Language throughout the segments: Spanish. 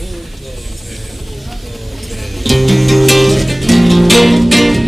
Um, dois, três, um, dois, três.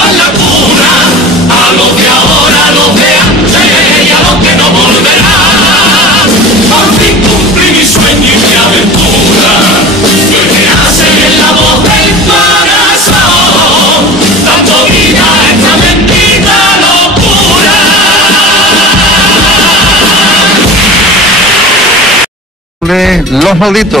los malditos.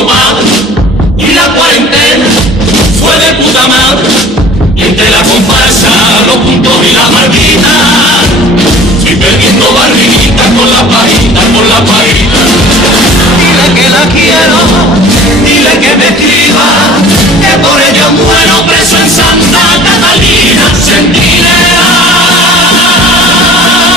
a while.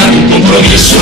un compromiso.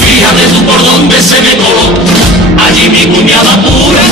Fíjate tú por dónde se me coló, allí mi cuñada pura,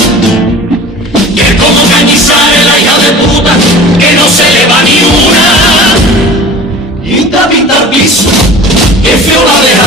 que es como cañizares la hija de puta, que no se le va ni una. Y un piso, que feo la deja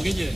我给你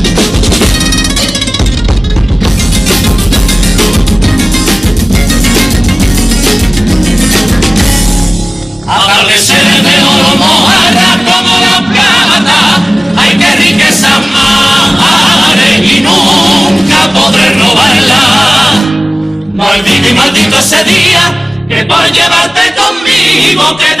Aunque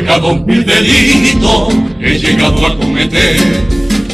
pecados, mil delitos he llegado a cometer.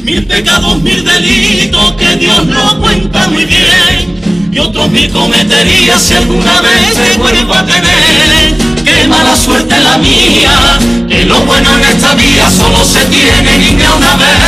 Mil pecados, mil delitos que Dios no cuenta muy bien. Y otros mil cometería si alguna vez se vuelvo a tener. Qué mala suerte la mía, que lo bueno en esta vida solo se tiene niña una vez.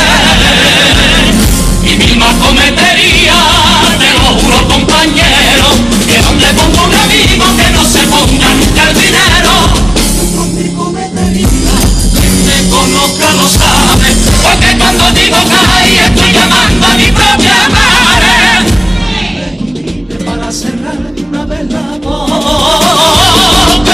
Y mil más cometer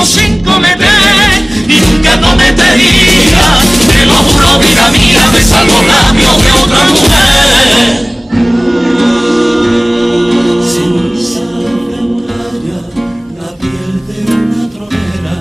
como cinco me y que no me metería, te lo juro vida mía, me salvo labios de otra mujer. Ceniza de muralla, la piel de una tronera,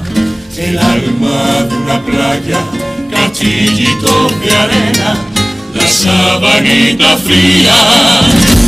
el alma de una playa, castillitos de arena, la sabanita fría,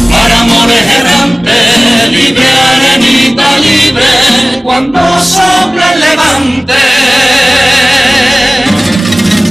para amores errantes, libre arenita libre cuando sopla el levante.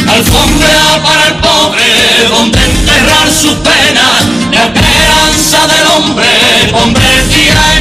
Alfombra para el pobre, donde enterrar sus penas, la esperanza del hombre convertirá en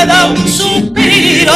queda un suspiro.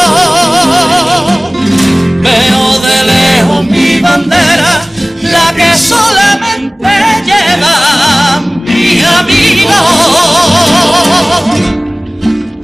Veo de lejos mi bandera, la que solamente lleva mi amigo.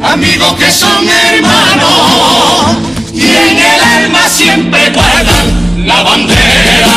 Amigos que son hermanos y en el alma siempre guardan la bandera.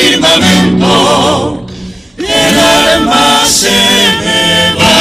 firmamento, el alma se me va.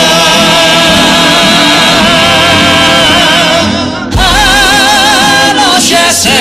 Anochece,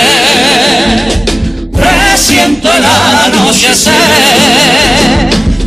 presiento el anochecer,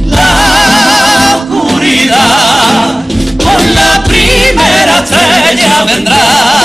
la oscuridad con la primera estrella vendrá.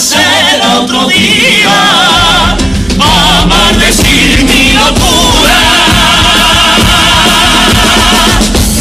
será otro día va a maldecir mi locura.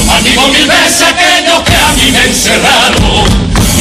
Más digo mil veces aquellos que a mí me encerraron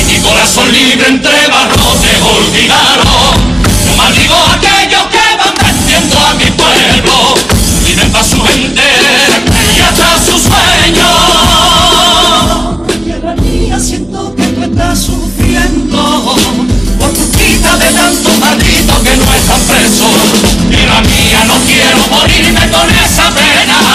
y mi corazón libre entre barrotes olvidaron.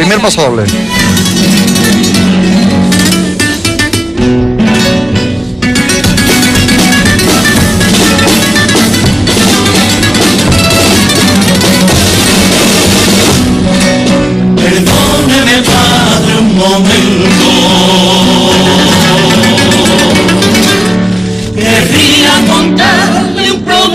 Primer paso doble.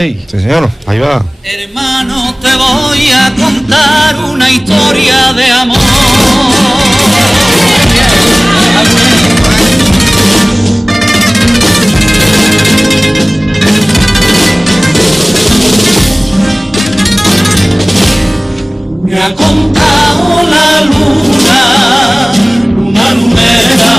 Sí, señor, ahí va. Hermano, te voy a contar una historia de amor.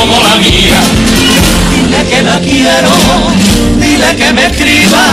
como la mía. Dile que la quiero, dile que me escriba,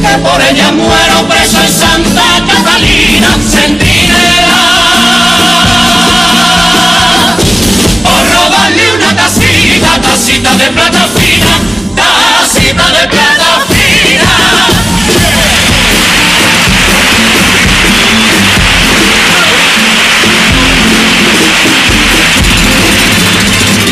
que por ella muero preso en Santa Catalina, centinela.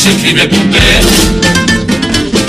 se escribe puntero.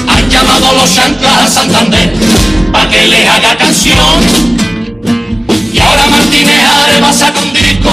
Han llamado los chanclas a Santander para que les haga canción. Y ahora Martínez Ares va con disco,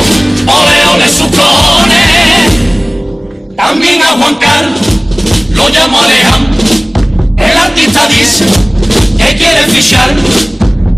ole ole sus. También a Juan Carlos lo llamó Alejandro. El artista dice que quiere fichar.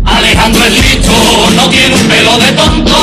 Alejandro es listo, no tiene un pelo de tonto.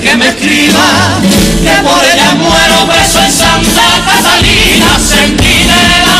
que me escriba, que por ella muero preso en Santa Catalina, centinela.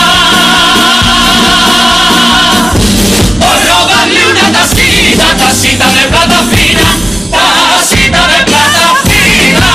Por oh, robarle una tacita, tacita de plata fina, tacita de plata fina.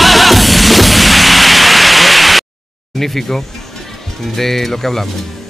Magnífico de lo que hablamos.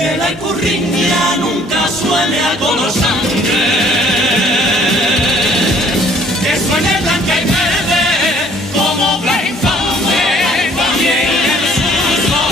que la curriña nunca suene a color sangre. Que suene blanca y verde como Black Infame. Y en el suyo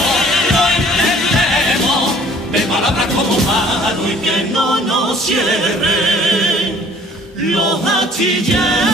lo entendemos de palabras como mano y que no nos cierren los astilleros.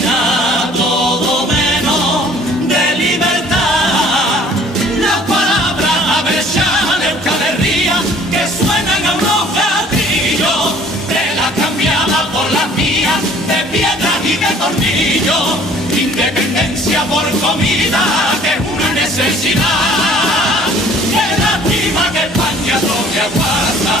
Independencia por comida, que es una necesidad. Qué lástima que España tome aguanta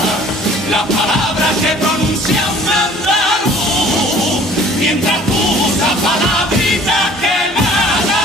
las palabras que pronuncia un andaluz, mientras tú usas palabritas que nada.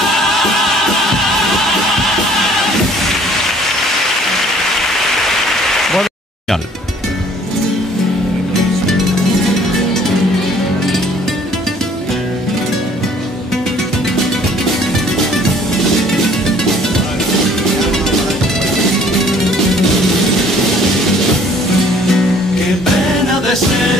Qué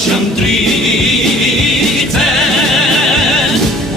marchan tristes.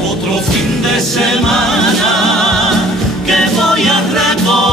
Otro fin de semana que voy a recogerlo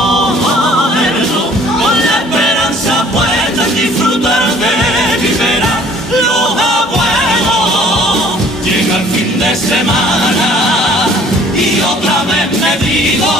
con la esperanza puesta en disfrutar de vivir a los abuelos. Llega el fin de semana y otra vez me digo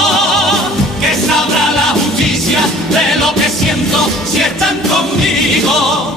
que sabrá la justicia de lo que siento si están conmigo.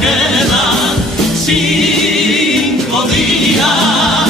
Quedan cinco días.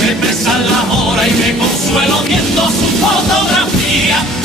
Me pesan las horas y me consuelo viendo su fotografía.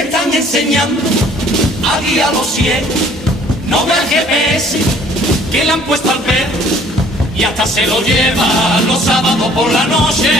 Están enseñando a guiar los ciegos. No ve el GPS que le han puesto al perro y hasta se lo lleva los sábados por la noche.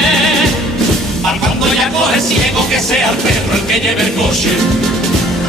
Para cuando ya coge ciego que sea el perro el que lleve el coche.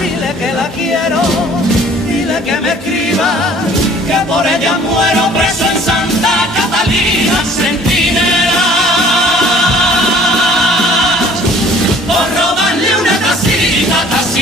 Dile que la quiero, dile que me escriba, que por ella muero preso en Santa Catalina, centinela.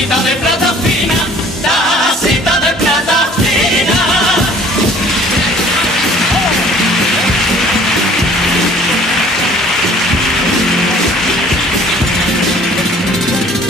Tacita, de plata fina, tacita de plata fina.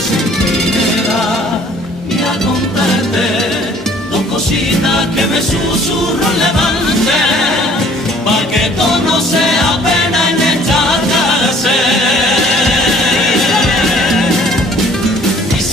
Centinela, y a contarte dos cositas que me susurran levante,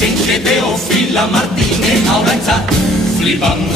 Que Teofila Martínez ahora está flipando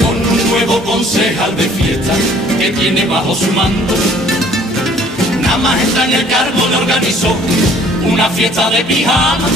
con un nuevo concejal de fiesta que tiene bajo su mando. Nada más entra en el cargo le organizó una fiesta de pijama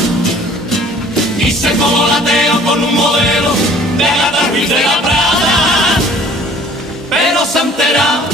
y se cololateo con un modelo de Agatha Ruiz de la Prada. Pero se enterado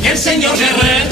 que el señor Guerrero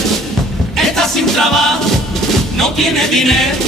está sin trabajo, no tiene dinero.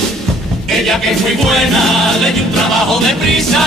Ella que es muy buena, le dio un trabajo de prisa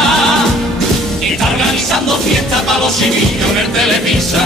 y está organizando fiesta para los civillos en el Telepisa.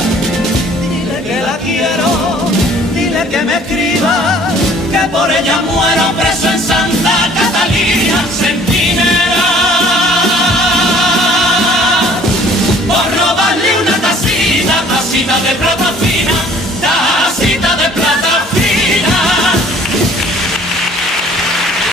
Dile que la quiero, dile que me escriba, que por ella muero preso en Santa Catalina, centinela. Por robarle una tacita, tacita de plata fina, tacita de plata fina.